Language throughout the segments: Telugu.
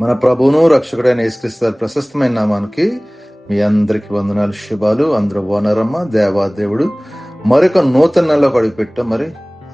మన ప్రభువును రక్షకుడైన యేసుక్రీస్తు ప్రశస్తమైన నామానికి మీ అందరికి వందనాలు శుభాలు. అందరూ వనరమ్మ దేవాదేవుడు. మరొక నూతన నెలలో అడుగుపెట్టాం. మరి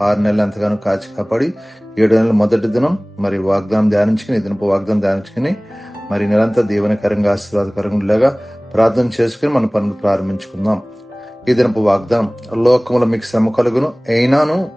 ఆరు నెలలు ఎంతగానో కాచి కాపాడి ఏడు నెలల మొదటి దినం మరి వాగ్దానం ధ్యానించుకుని దినపు వాగ్దానం ధ్యానించుకుని మరి నెలంతా దీవెనకరంగా ఆశీర్వాదకరంగా ఉండేలాగా ప్రార్థన చేసుకుని మన పనులు ప్రారంభించుకుందాం. ఈ దినపు వాగ్దానం లోకములో మీకు శ్రమ కలుగును అయినాను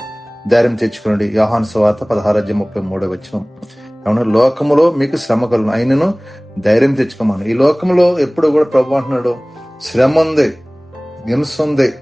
ధైర్యం తెచ్చుకునండి. యోహాన్ స్వార్త పదహారాజ్యం ముప్పై మూడో వచ్చిన ఏమన్నా లోకములో మీకు శ్రమ కలుగును. ఆయనను ధైర్యం తెచ్చుకోమను. ఈ లోకంలో ఎప్పుడు కూడా ప్రభు అంటున్నాడు శ్రమ ఉంది హింస ఉంది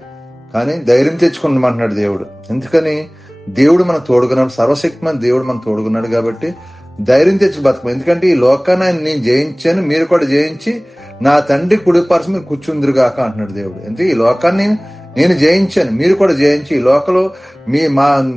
కానీ ధైర్యం తెచ్చుకుంటామంటున్నాడు దేవుడు. ఎందుకని? దేవుడు మనకు తోడుకున్నాడు సర్వశక్తిమైన దేవుడు మనం తోడుకున్నాడు కాబట్టి ధైర్యం తెచ్చి బతకం ఎందుకంటే ఈ లోకాన్ని ఆయన నేను జయించాను మీరు కూడా జయించి నా తండ్రి కుడిపరచ మీరు కూర్చుందిరుగాక అంటున్నాడు దేవుడు. ఎందుకంటే ఈ లోకాన్ని నేను జయించాను మీరు కూడా జయించి ఈ లోకలో మీ మా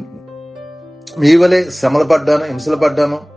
మీ వలె శ్రమలు పడ్డాను హింసలు పడ్డాను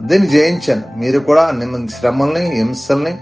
దీన్ని జయించండి. మీరు కూడా నిమ్మ శ్రమల్ని హింసల్ని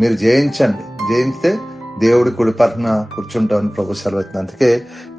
మీరు జయించండి. జయించితే దేవుడి కుడి పక్కన కూర్చుంటామని ప్రభు సెలవుతుంది అందుకే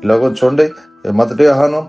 ఇలాగో లోకం చూడండి. మొదటి ఆహ్వానం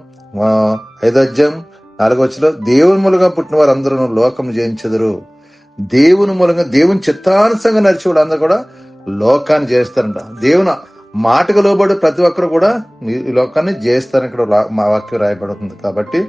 ఐదో అధ్యాయం నాలుగో వచ్చిలో దేవుని మూలంగా పుట్టిన వారందరూ లోకం జయించదురు. దేవుని మూలంగా దేవుని చిత్తానుసంగా నడిచేవాడు అందరూ కూడా లోకాన్ని చేస్తారంట దేవుని మాటకు లోబడి ప్రతి ఒక్కరు కూడా ఈ లోకాన్ని జయిస్తారని ఇక్కడ మా వాక్యం రాయబడుతుంది. కాబట్టి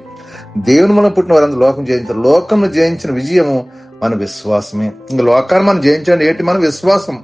దేవుని మనం పుట్టిన వారందరూ లోకం జయించారు. లోకంను జయించిన విజయము మన విశ్వాసమే. ఇంకా లోకాన్ని మనం జయించడం ఏంటి? మన విశ్వాసం.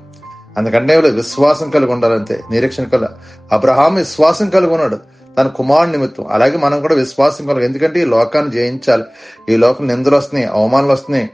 అందుకంటే విశ్వాసం కలిగి ఉండాలంతే. నిరీక్షణ కల అబ్రహాం విశ్వాసం కలిగి ఉన్నాడు. తన కుమారుడు నిమిత్తం. అలాగే మనం కూడా విశ్వాసం కలగ ఎందుకంటే ఈ లోకాన్ని జయించాలి. ఈ లోకం నిందలు వస్తున్నాయి అవమానాలు వస్తున్నాయి.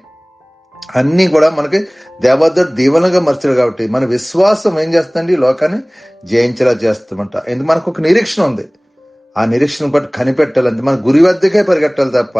అన్నీ కూడా మనకి దేవదడు దీవెనగా మర్చాడు కాబట్టి మన విశ్వాసం ఏం చేస్తుందండి? లోకాన్ని జయించేలా చేస్తామంట ఎందుకు? మనకు ఒక నిరీక్షణ ఉంది. ఆ నిరీక్షణ బట్టి కనిపెట్టాలి. మన గురి వద్దకే పరిగెట్టాలి తప్ప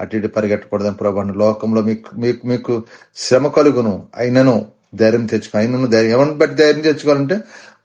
అటు ఇటు పరిగెట్టకూడదని ప్రభావం లోకంలో మీకు మీకు మీకు శ్రమ కలుగును. అయినను ధైర్యం తెచ్చుకో. అయినను ధైర్యం. ఎవరిని బట్టి ధైర్యం తెచ్చుకోవాలంటే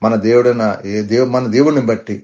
మన దేవుడైన ఏ దేవు మన దేవుడిని బట్టి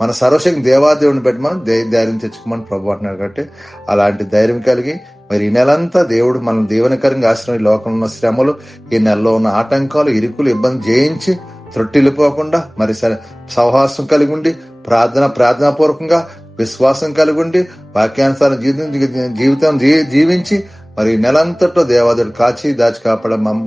మన సర్వశక్తి దేవాదేవుని బట్టి మనం ధైర్యం తెచ్చుకోమని ప్రభు అంటున్నాడు కాబట్టి అలాంటి ధైర్యం కలిగి మరి ఈ నెలంతా దేవుడు మనం దీవెనకరంగా ఆశ్రమ ఈ లోకంలో ఉన్న శ్రమలు ఈ నెలలో ఉన్న ఆటంకాలు ఇరుకులు ఇబ్బంది జయించి త్రొట్టిల్లిపోకుండా మరి సరే సౌహాసం కలిగి ఉండి ప్రార్థన ప్రార్థనాపూర్వకంగా విశ్వాసం కలిగి ఉండి వాక్యానుసారం జీవితం జీవితం జీవించి మరి ఈ నెలంతట్లో దేవాదుడు కాచి దాచి కాపాడడం మమ్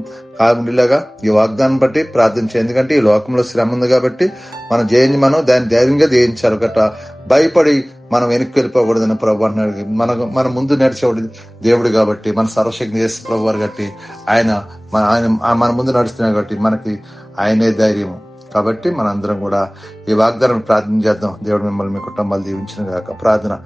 కాకుండిలాగా ఈ వాగ్దానం బట్టి ప్రార్థించే ఎందుకంటే ఈ లోకంలో శ్రమ ఉంది కాబట్టి మనం జయించి మనం దాన్ని ధైర్యంగా జయించాలి గట్ట భయపడి మనం వెనక్కి వెళ్ళిపోకూడదని ప్రభు అంటున్నాడు. మన మన ముందు నడిచేవాడు దేవుడు కాబట్టి మన సర్వశక్తి చేసే ప్రభు వారు కాబట్టి ఆయన మన ఆయన మన ముందు నడుస్తున్నాడు కాబట్టి మనకి ఆయనే ధైర్యం కాబట్టి మనందరం కూడా ఈ వాగ్దానం ప్రార్థన చేద్దాం. దేవుడు మిమ్మల్ని మీ కుటుంబాలు దీవించిన గాక. ప్రార్థన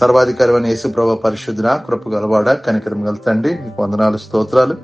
సర్వాధికారమైన యేసు ప్రభా పరిశుద్ధన కృప గలవాడ కనికరం గల తండ్రి నీకు వందనాలు స్తోత్రాలు.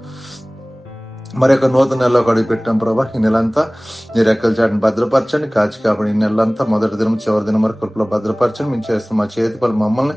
మరొక నూతన నెలలో అడుగు పెట్టాం ప్రభా. ఈ నెలంతా నీ రెక్కల చాటును భద్రపరచండి. కాచి కాబట్టి ఈ నెలంతా మొదటి దినం చివరి దినం వరకు కృపలో భద్రపరచండి. మేము చేస్తున్న మా చేతి పనులు మమ్మల్ని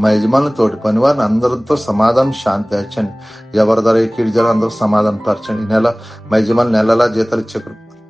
మా యజమానులు తోటి పని వారిని అందరితో సమాధానం శాంతి ఇచ్చండి ఎవరి ధర కీడిజాలు అందరూ సమాధానం పరచండి. ఈ నెల మా యజమానులు నెలలా జీతాలు ఇచ్చే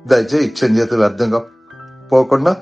దయచేసి ఇచ్చిన చేత వ్యర్థంగా పోకుండా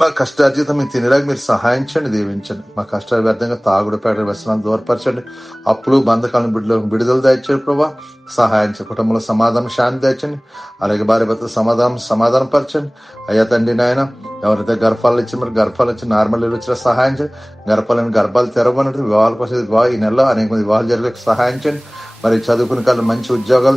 మా కష్టార్జితం మీరు తినేలాగా మీరు సహాయించండి దీవించండి. మా కష్టాలు వ్యర్థంగా తాగుడుపేట వ్యసనాన్ని దూరపరచండి. అప్పులు బంధకాలను బిడ్డలు విడుదల దయచేయండి ప్రభా. సహాయించండి కుటుంబంలో సమాధానం శాంతి దయచండి. అలాగే భార్య భర్త సమాధానం సమాధానం పరచండి. అయ్యా తండ్రి నాయన ఎవరైతే గర్భాలు ఇచ్చి మరి గర్భాలు ఇచ్చి నార్మల్ వచ్చిన సహాయం చేయండి గర్భాలను గర్భాలు తెరవనట్టు వివాహాల కోసం ఈ నెలలో అనేక మంది వివాహాలు జరిగే సహాయం చేయండి మరి చదువుకునే కాలం మంచి ఉద్యోగాలు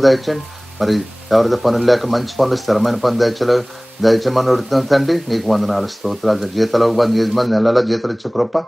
దయచండి. మరి ఎవరైతే పనులు లేక మంచి పనులు స్థిరమైన పని దయచలే దయచేయమని అడుగుతున్నాం తండ్రి. నీకు వందనాలు స్తోత్రాలు. జీతాలు మంది యజమాని నెలల జీతాలు ఇచ్చే కృప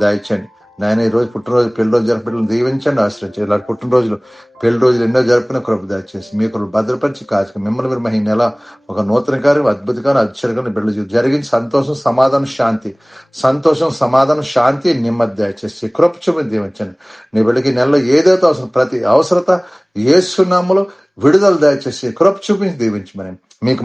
దయచండి నాయన ఈ రోజు పుట్టినరోజు పెళ్ళి రోజు జరపడం దీవించండి ఆశ్రయించండి. ఇలాంటి పుట్టినరోజులు పెళ్ళి రోజులు ఎన్నో జరుపుకున్న కృప దయచేసి మీ కృప భద్రపరిచి కాచి మిమ్మల్ని మీరు మహి నెల ఒక నూతన కార్యం అద్భుత కార్యం బిడ్డలు జరిగింది సంతోషం సమాధానం శాంతి సంతోషం సమాధానం శాంతి నెమ్మది దయచేసి కృప చూపి దీవించండి. నీ బిడ్డకి నెలలో ఏదైతే అవసరం ప్రతి అవసరత ఏ ఏసునామలో విడుదల దయచేసి కృప చూపించి దీవించమని మీకు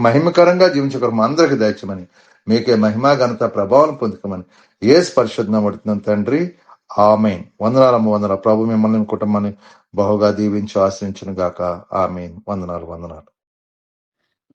మహిమకరంగా జీవించే కృప అందరికి దయచమని మీకే మహిమా ఘనత ప్రభావం పొందుకమని ఏ స్పర్శుద్ధం పడుతున్నాం తండ్రి. ఆమెన్. వందనాలు వందన ప్రభు మిమ్మల్ని కుటుంబాన్ని బహుగా దీవించి ఆశ్రయించను గాక. ఆమెన్. వందనాలు వందనాలు.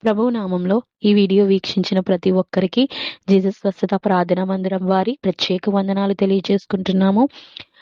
ప్రభు నామంలో ఈ వీడియో వీక్షించిన ప్రతి ఒక్కరికి జీసస్ స్వస్థత ప్రార్థన మందిరం వారి ప్రత్యేక వందనాలు తెలియజేసుకుంటున్నాము.